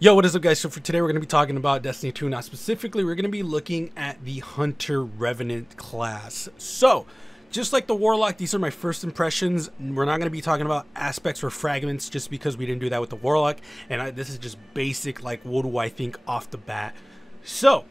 Yo, what is up guys? So for today we're going to be talking about Destiny 2. Now specifically we're going to be looking at the Hunter Revenant class. So, just like the Warlock, these are my first impressions. We're not going to be talking about aspects or fragments just because we didn't do that with the Warlock. And I, this is just basic, like what do I think off the bat. So,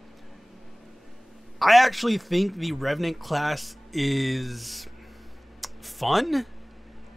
I actually think the Revenant class is fun.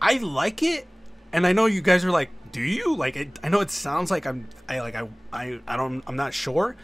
I like it. And I know you guys are like, do you? Like it, i know it sounds like i'm i like I, I i don't i'm not sure.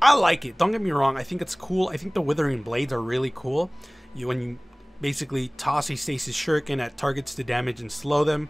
I like it don't get me wrong i think it's cool. I think the withering blades are really cool. You when you basically toss a stasis shuriken at targets to damage and slow them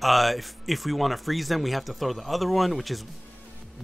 uh if if we want to freeze them we have to throw the other one which is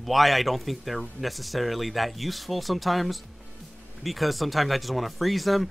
why i don't think they're necessarily that useful sometimes. Because sometimes i just want to freeze them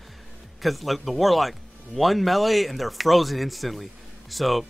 because like the warlock one melee and they're frozen instantly. So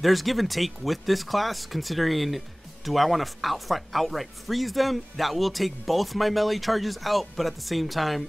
there's give and take with this class, considering do I want to outright, outright freeze them? That will take both my melee charges out, but at the same time,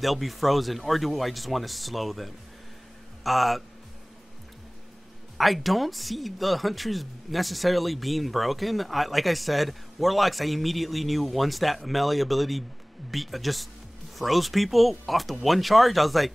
they'll be frozen. Or do I just want to slow them? Uh, I don't see the hunters necessarily being broken. I, like I said, warlocks. I immediately knew once that melee ability be, just froze people off the one charge. I was like,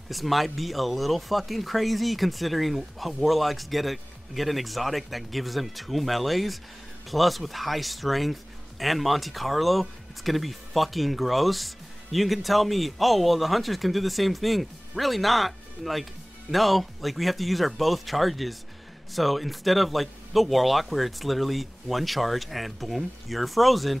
this might be a little fucking crazy considering warlocks get a get an exotic that gives them two melees, plus with high strength and Monte Carlo, it's gonna be fucking gross. You can tell me, oh well, the hunters can do the same thing. Really not. Like, no. Like we have to use our both charges. So instead of like the warlock where it's literally one charge and boom, you're frozen.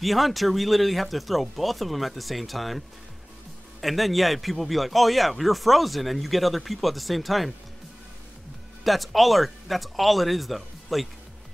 The hunter, we literally have to throw both of them at the same time. And then yeah, people be like, oh yeah, you're frozen, and you get other people at the same time that's all our that's all it is though. Like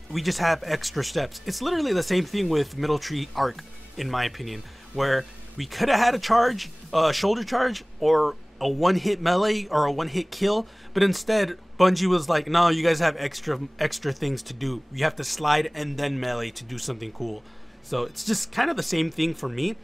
we just have extra steps. It's literally the same thing with middle tree arc in my opinion where we could have had a charge a shoulder charge or a one hit melee or a one hit kill but instead bungie was like no you guys have extra extra things to do. You have to slide and then melee to do something cool. So it's just kind of the same thing for me.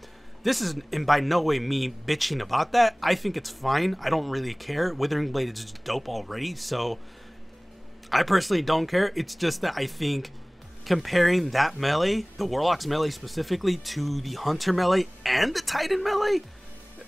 This is and by no way me bitching about that. I think it's fine. I don't really care. Withering blade is dope already so I personally don't care. It's just that I think comparing that melee, the Warlock's melee specifically, to the Hunter melee and the Titan melee,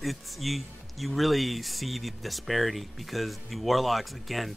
it's you you really see the disparity because the Warlocks again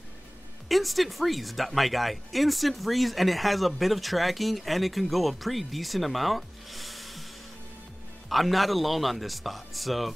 instant freeze my guy. Instant freeze and it has a bit of tracking and it can go a pretty decent amount. I'm not alone on this thought. So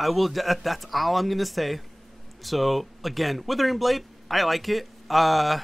i will that's all i'm gonna say. So again withering blade i like it uh,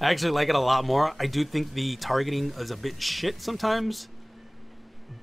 I actually like it a lot more. I do think the targeting is a bit shit sometimes.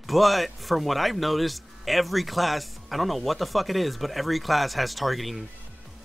But from what I've noticed, every class, I don't know what the fuck it is, but every class has targeting,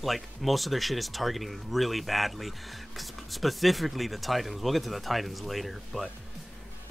like, most of their shit is targeting really badly. Specifically the Titans. We'll get to the Titans later, but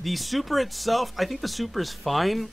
the Super itself, I think the Super is fine.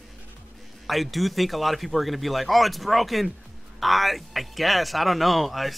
I do think a lot of people are going to be like, oh, it's broken. I I guess. I don't know. I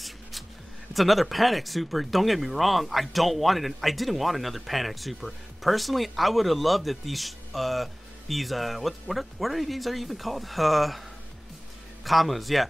it's another Panic Super. Don't get me wrong. I don't want it. I didn't want another Panic Super. Personally, I would have loved that these uh these uh what what are what are these are even called? Uh kamas. Yeah.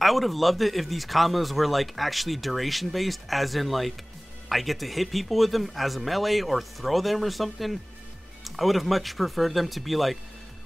I would have loved it if these kamas were like actually duration based as in like I get to hit people with them as a melee or throw them or something. I would have much preferred them to be like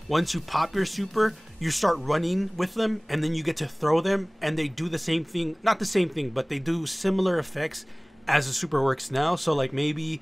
once you pop your super, you start running with them and then you get to throw them and they do the same thing not the same thing but they do similar effects as the super works now. So like maybe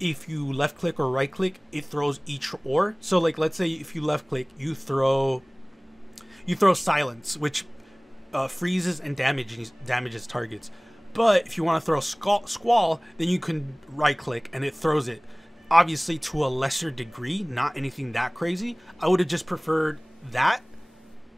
if you left click or right click it throws each or so like let's say if you left click you throw you throw silence which uh, freezes and damages damages targets. But if you want to throw squall, squall then you can right click and it throws it. Obviously to a lesser degree not anything that crazy. I would have just preferred that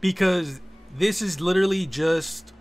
because this is literally just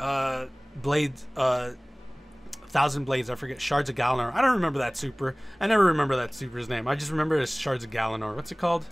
uh blades uh thousand blades. I forget shards of galanor i don't remember that super. I never remember that super's name. I just remember it as shards of galanor what's it called?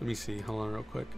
Let me see. Hold on real quick.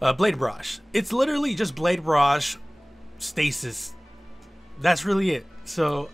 Uh blade barrage it's literally just blade barrage stasis. That's really it. So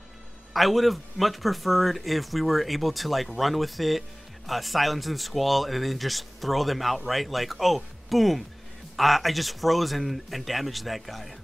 i would have much preferred if we were able to like run with it uh, silence and squall and then just throw them outright like oh boom I, I just froze and, and damaged that guy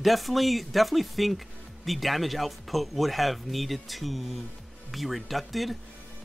definitely definitely think the damage output would have needed to be reducted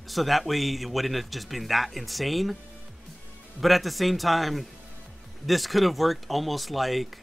so that way it wouldn't have just been that insane. But at the same time, this could have worked almost like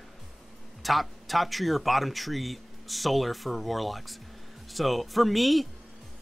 top top tree or bottom tree solar for warlocks. So for me,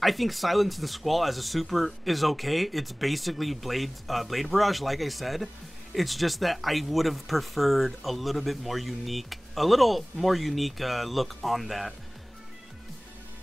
I think Silence and Squall as a super is okay. It's basically Blade uh, Blade Barrage, like I said. It's just that I would have preferred a little bit more unique, a little more unique uh, look on that.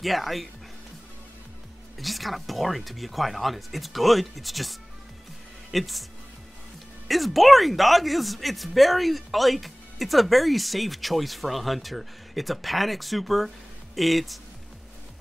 Yeah, I. It's just kind of boring to be quite honest. It's good. It's just, it's, it's boring, dog. It's it's very like it's a very safe choice for a hunter. It's a panic super. It's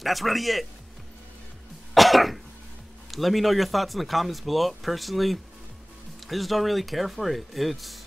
that's really it. Let me know your thoughts in the comments below. Personally, I just don't really care for it. It's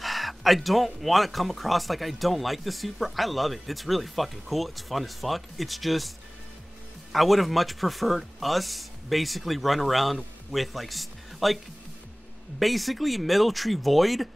I don't want to come across like I don't like the super. I love it. It's really fucking cool. It's fun as fuck. It's just I would have much preferred us basically run around with like like basically middle tree void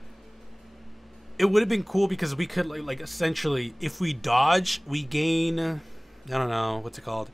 it would have been cool because we could like, like essentially if we dodge we gain i don't know what's it called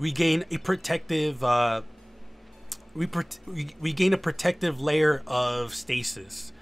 we gain a protective uh we, we, we gain a protective layer of stasis.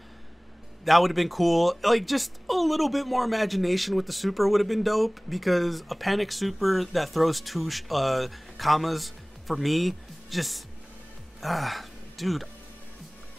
That would have been cool. Like just a little bit more imagination with the super would have been dope because a panic super that throws two uh kamas for me just uh, dude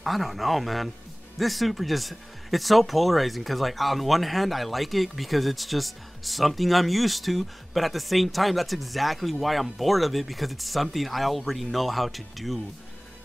i don't know man. This super just it's so polarizing because like on one hand i like it because it's just something i'm used to but at the same time that's exactly why i'm bored of it because it's something i already know how to do.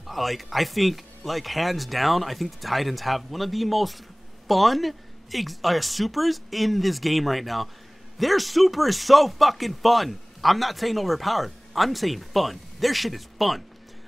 Like i think like hands down i think the titans have one of the most fun uh, supers in this game right now. Their super is so fucking fun. I'm not saying overpowered. I'm saying fun. Their shit is fun.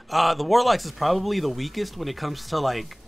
Uh, the warlocks is probably the weakest when it comes to like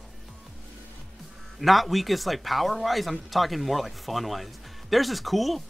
not weakest like power wise. I'm talking more like fun wise. Theirs is cool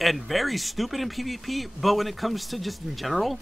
and very stupid in PvP, but when it comes to just in general,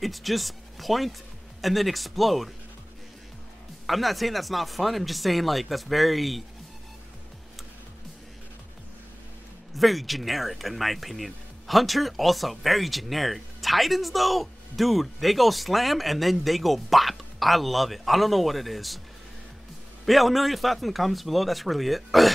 it's just point and then explode. I'm not saying that's not fun. I'm just saying like that's very very generic in my opinion. Hunter also very generic. Titans though, dude, they go slam and then they go bop. I love it. I don't know what it is. But yeah, let me know your thoughts in the comments below. That's really it.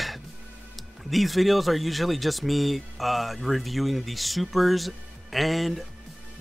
These videos are usually just me uh, reviewing the supers and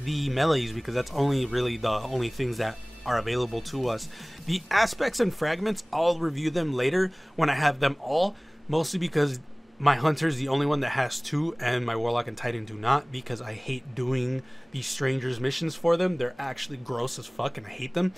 the melees because that's only really the only things that are available to us. The aspects and fragments, I'll review them later when I have them all, mostly because my hunter is the only one that has two and my warlock and titan do not because I hate doing these strangers missions for them. They're actually gross as fuck and I hate them.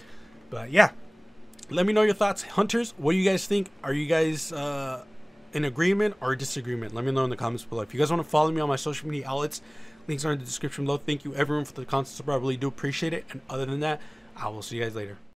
But yeah, let me know your thoughts hunters what do you guys think are you guys uh in agreement or disagreement let me know in the comments below. If you guys want to follow me on my social media outlets links are in the description below. Thank you everyone for the constant support i really do appreciate it and other than that i will see you guys later